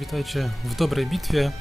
witajcie w dobrej bitwie.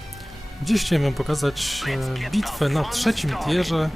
Dziś chciałem wam pokazać e, bitwę na trzecim tierze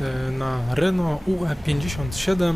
e, na Renault UE57.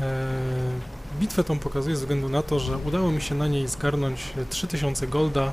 E, bitwę tą pokazuję ze względu na to, że udało mi się na niej zgarnąć 3000 golda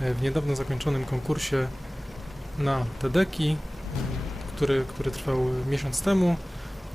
e, w niedawno zakończonym konkursie na TDeki, e, który, który trwał miesiąc temu.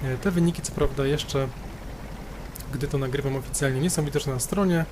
E, Te wyniki co prawda jeszcze, gdy to nagrywam oficjalnie, nie są widoczne na stronie,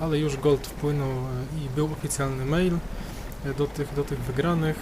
ale już Gold wpłynął e, i był oficjalny mail e, do tych, do tych wygranych.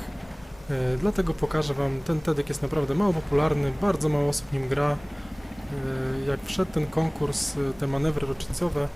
E, Dlatego pokażę Wam, ten TEDek jest naprawdę mało popularny, bardzo mało osób nim gra. E, Jak wszedł ten konkurs, e, te manewry rocznicowe,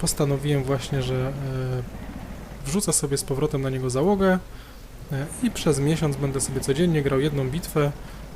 postanowiłem właśnie, że e, wrzucę sobie z powrotem na niego załogę e, i przez miesiąc będę sobie codziennie grał jedną bitwę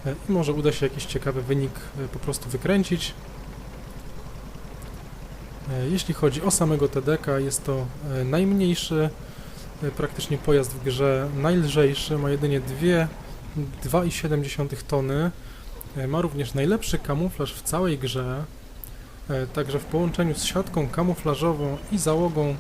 e, i może uda się jakiś ciekawy wynik e, po prostu wykręcić. E, Jeśli chodzi o samego TDK, jest to e, najmniejszy e, praktycznie pojazd w grze, najlżejszy, ma jedynie dwie- 2,7 tony. Ma również najlepszy kamuflaż w całej grze, także w połączeniu z siatką kamuflażową i załogą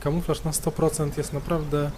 kamuflaż na 100% jest naprawdę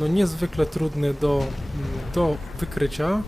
no niezwykle trudny do, do wykrycia.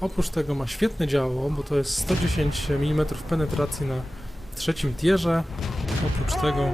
Oprócz tego ma świetne działo, bo to jest 110 mm penetracji na trzecim tierze. Oprócz tego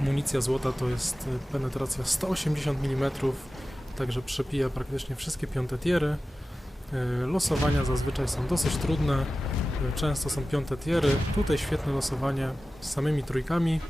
amunicja złota to jest e, penetracja 180 mm, także przepija praktycznie wszystkie piąte tiery. E, Losowania zazwyczaj są dosyć trudne, e, często są piąte tiery. Tutaj świetne losowanie z samymi trójkami.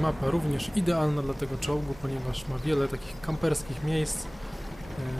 Mapa również idealna dla tego czołgu, ponieważ ma wiele takich kamperskich miejsc.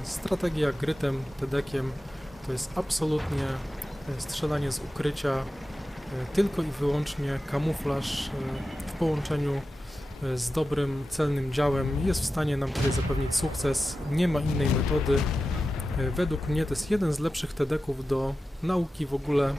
Strategia grytem, tedekiem to jest absolutnie strzelanie z ukrycia, e, tylko i wyłącznie kamuflaż e, w połączeniu e, z dobrym, celnym działem jest w stanie nam tutaj zapewnić sukces. Nie ma innej metody. E, Według mnie to jest jeden z lepszych TD-ków do nauki w ogóle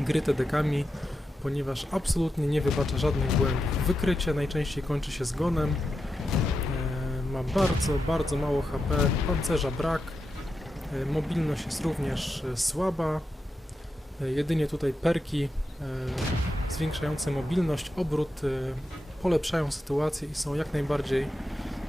gry TD-kami, ponieważ absolutnie nie wybacza żadnych błędów. Wykrycie najczęściej kończy się zgonem. E, Ma bardzo, bardzo mało HP, pancerza brak. E, Mobilność jest również e, słaba. Jedynie tutaj perki e, zwiększające mobilność, obrót e, polepszają sytuację i są jak najbardziej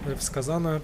e, wskazane.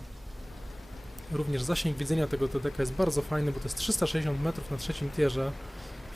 Również zasięg widzenia tego TDK jest bardzo fajny, bo to jest 360 metrów na trzecim tierze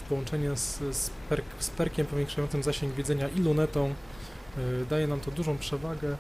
w połączeniu z, z, perk, z perkiem powiększającym zasięg widzenia i lunetą. Daje nam to dużą przewagę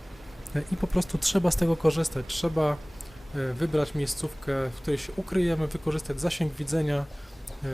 i po prostu trzeba z tego korzystać. Trzeba wybrać miejscówkę, w której się ukryjemy, wykorzystać zasięg widzenia, e,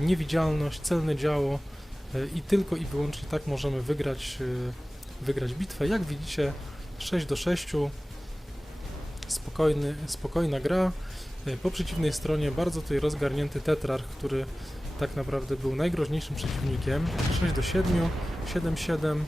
niewidzialność, celne działo e, i tylko i wyłącznie tak możemy wygrać, e, wygrać bitwę. Jak widzicie 6 do 6 spokojny, spokojna gra. E, Po przeciwnej stronie bardzo tutaj rozgarnięty Tetrarch, który tak naprawdę był najgroźniejszym przeciwnikiem. 6 do 7, 7, 7,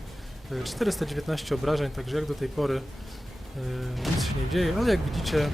e, 419 obrażeń, także jak do tej pory e, nic się nie dzieje, ale jak widzicie e,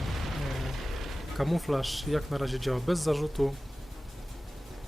kamuflaż jak na razie działa bez zarzutu.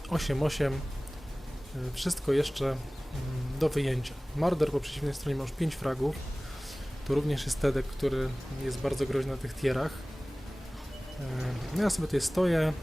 8-8, e, wszystko jeszcze mm, do wyjęcia. Marder po przeciwnej stronie ma już 5 fragów. To również jest Tedek, który jest bardzo groźny na tych tierach. E, No ja sobie tutaj stoję, mm,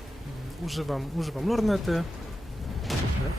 używam, używam lornety e,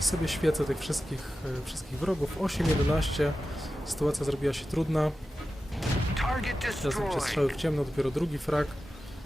i sobie świecę tych wszystkich, e, wszystkich wrogów. 8-11, sytuacja zrobiła się trudna. Teraz robicie strzały w ciemno, dopiero drugi frag.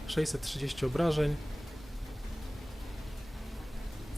630 obrażeń.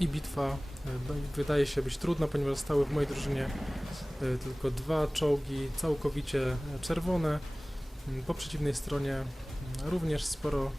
I bitwa e, b- wydaje się być trudna, ponieważ zostały w mojej drużynie e, tylko dwa czołgi całkowicie e, czerwone. Mm, Po przeciwnej stronie mm, również sporo,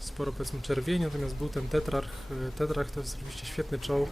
sporo powiedzmy czerwieni, natomiast był ten Tetrarch. Tetrarch to jest oczywiście świetny czołg.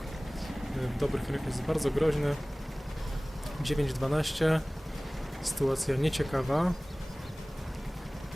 W dobrych rękach jest bardzo groźny. 9-12. Sytuacja nieciekawa.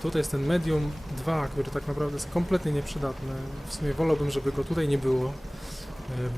Tutaj jest ten Medium 2, który tak naprawdę jest kompletnie nieprzydatny. W sumie wolałbym, żeby go tutaj nie było. E,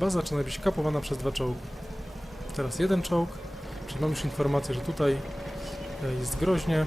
Baza zaczyna być kapowana przez dwa czołgi. Teraz jeden czołg, czyli mam już informację, że tutaj e, jest groźnie.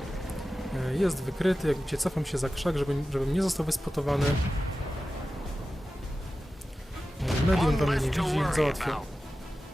E, Jest wykryty, jak widzicie cofam się za krzak, żeby, żebym nie został wyspotowany. Medium do mnie nie widzi, about.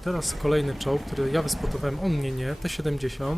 Teraz kolejny czołg, który ja wyspotowałem, on mnie nie, T-70.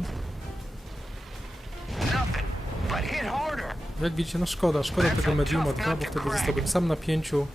Jak widzicie, no szkoda, szkoda tego Mediuma 2, bo wtedy zostałbym sam na pięciu.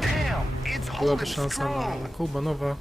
Damn, it's Byłaby holding szansa na, na Kołbanowa. E,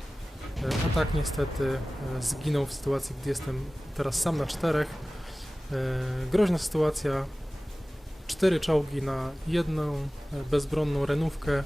A tak niestety e, zginął w sytuacji, gdy jestem teraz sam na czterech. E, groźna sytuacja. Cztery czołgi na jedną bezbronną renówkę.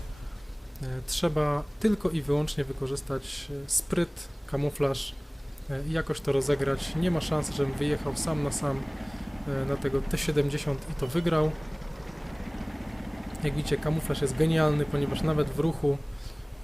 Trzeba tylko i wyłącznie wykorzystać spryt, kamuflaż i jakoś to rozegrać. Nie ma szans, żebym wyjechał sam na sam e, na tego T-70 i to wygrał. Jak widzicie, kamuflaż jest genialny, ponieważ nawet w ruchu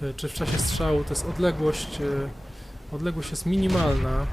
e, czy w czasie strzału to jest odległość, e, odległość jest minimalna.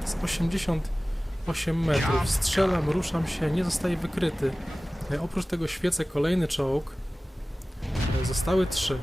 To jest 88 metrów. Strzelam, ruszam się, nie zostaję wykryty. Oprócz tego świecę kolejny czołg. Zostały trzy.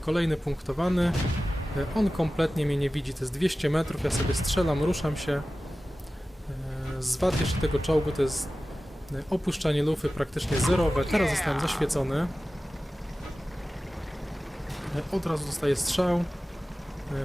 Kolejny punktowany. E, On kompletnie mnie nie widzi. To jest 200 metrów. Ja sobie strzelam, ruszam się. E, Zwad jeszcze tego czołgu to jest e, opuszczanie lufy praktycznie zerowe. Teraz zostałem zaświecony. Od razu dostaję strzał.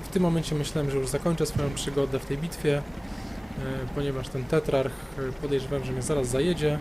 W tym momencie myślałem, że już zakończę swoją przygodę w tej bitwie, ponieważ ten tetrarch podejrzewałem, że mnie zaraz zajedzie.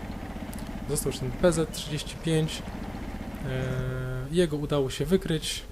Został już ten PZ-35. E, Jego udało się wykryć.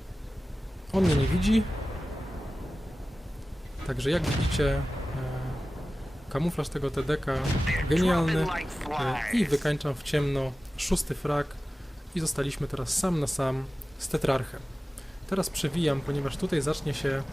On mnie nie widzi. Także jak widzicie, e, kamuflaż tego TDK genialny. E, I wykańczam w ciemno szósty frag i zostaliśmy teraz sam na sam z Tetrarchem. Teraz przewijam, ponieważ tutaj zacznie się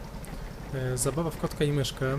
e, zabawa w kotka i myszkę.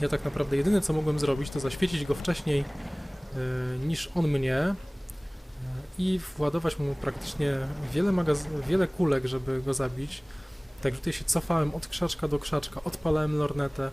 Ja tak naprawdę jedyne co mogłem zrobić to zaświecić go wcześniej niż on mnie i władować mu praktycznie wiele, wiele kulek, żeby go zabić. Także tutaj się cofałem od krzaczka do krzaczka, odpalałem lornetę,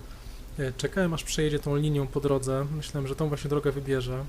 e, czekałem aż przejedzie tą linią po drodze. Myślałem, że tą właśnie drogę wybierze.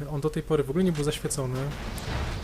E, On do tej pory w ogóle nie był zaświecony.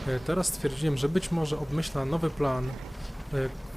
E, Teraz stwierdziłem, że być może obmyśla nowy plan,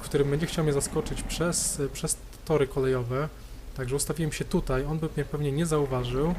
w którym będzie chciał mnie zaskoczyć przez, przez tory kolejowe. Także ustawiłem się tutaj, on by mnie pewnie nie zauważył,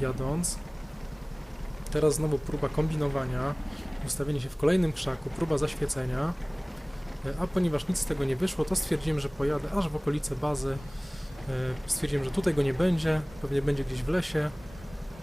jadąc. Teraz znowu próba kombinowania, ustawienie się w kolejnym krzaku, próba zaświecenia. E, A ponieważ nic z tego nie wyszło, to stwierdziłem, że pojadę aż w okolice bazy. E, Stwierdziłem, że tutaj go nie będzie, pewnie będzie gdzieś w lesie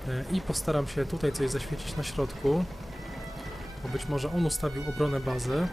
e, i postaram się tutaj coś zaświecić na środku, bo być może on ustawił obronę bazy,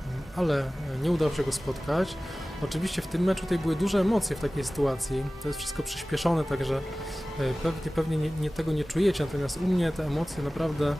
Mm, ale nie udało się go spotkać. Oczywiście w tym meczu tutaj były duże emocje w takiej sytuacji, to jest wszystko przyspieszone, także pewnie, pewnie nie, nie tego nie czujecie, natomiast u mnie te emocje naprawdę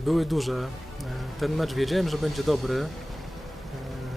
były duże. Ten mecz wiedziałem, że będzie dobry,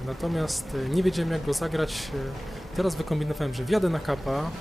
natomiast e, nie wiedziałem jak go zagrać. E, Teraz wykombinowałem, że wjadę na kapa,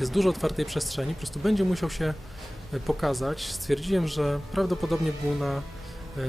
jest dużo otwartej przestrzeni, po prostu będzie musiał się e, pokazać. Stwierdziłem, że prawdopodobnie był na,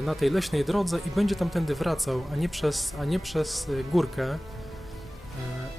na tej leśnej drodze i będzie tamtędy wracał, a nie przez, a nie przez górkę.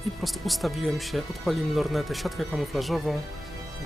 I po prostu ustawiłem się, odpaliłem lornetę, siatkę kamuflażową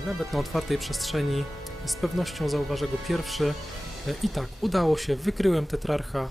i nawet na otwartej przestrzeni z pewnością zauważę go pierwszy. I tak, udało się, wykryłem tetrarcha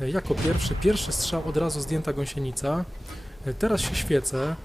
jako pierwszy. Pierwszy strzał, od razu zdjęta gąsienica. E, Teraz się świecę,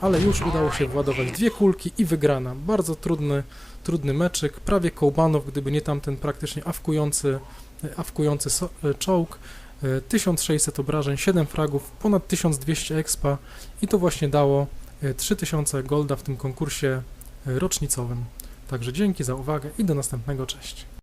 ale już udało się władować dwie kulki i wygrana. Bardzo trudny, trudny meczyk, prawie kołbanów, gdyby nie tamten praktycznie awkujący, e, awkujący so, e, czołg. E, 1600 obrażeń, 7 fragów, ponad 1200 expa i to właśnie dało e, 3000 golda w tym konkursie e, rocznicowym. Także dzięki za uwagę i do następnego, cześć.